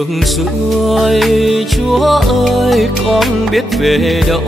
đời ngược xuôi, chúa ơi, con biết về đâu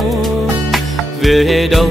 về đâu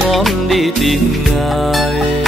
con đi tìm ngài.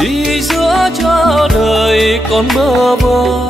Đi giữa cho đời con bơ vơ,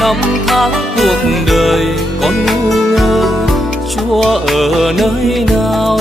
năm tháng cuộc đời con ngu ngơ. Chúa ở nơi nào,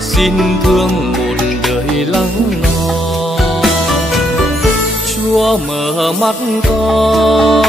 xin thương một đời lắng lo. Chúa mở mắt con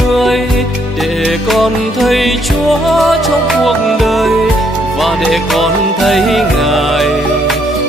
người để con thấy chúa trong cuộc đời và để con thấy ngài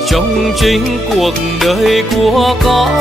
trong chính cuộc đời của con.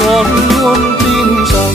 Con luôn tin rằng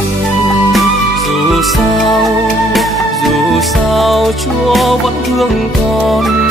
dù sao dù sao chúa vẫn thương con,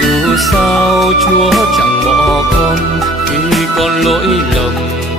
dù sao chúa chẳng bỏ con khi con lỗi lầm,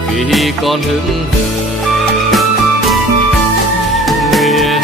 khi con hững hờ.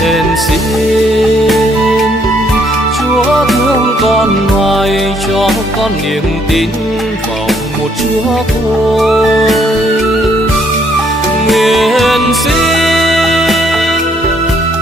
Nguyện xin. Chúa thương con ngoài cho con niềm tin vào một chúa thôi nguyện xin,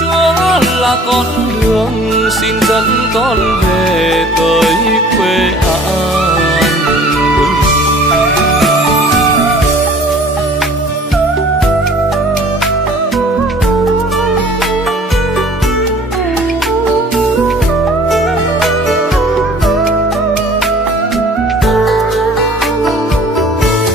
chúa là con đường xin dẫn con về tới quê an.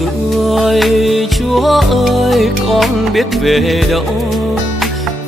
Xuôi chúa ơi, con biết về đâu?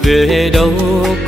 Về đâu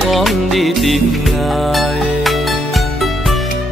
con đi tìm ngài?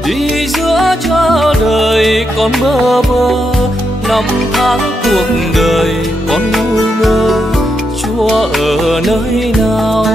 Đi giữa cho đời con bơ vơ năm tháng cuộc đời con ngu ngơ. Chúa ở nơi nào?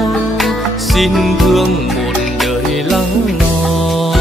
Xin thương một đời lắng lo.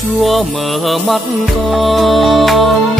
Chúa mở mắt con con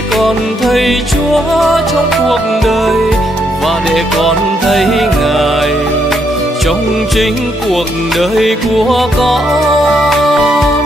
để con thấy chúa trong cuộc đời và để con thấy ngài trong chính cuộc đời của con.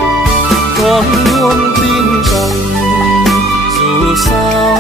Con luôn tin rằng dù sao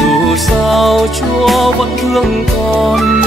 dù sao chúa vẫn thương con,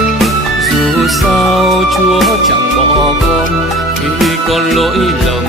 dù sao chúa chẳng bỏ con khi con lỗi lầm,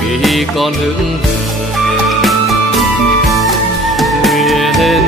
khi con hững hờ.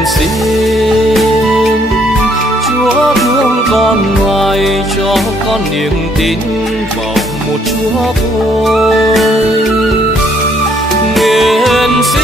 xin. Chúa thương con ngoài cho con niềm tin vào một chúa thôi nguyện xin,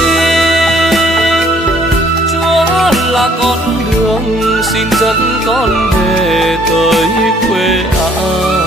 chúa là con đường, xin dẫn con về tới quê an.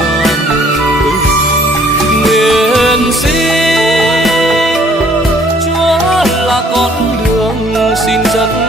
Nguyện xin, chúa là con đường, xin dẫn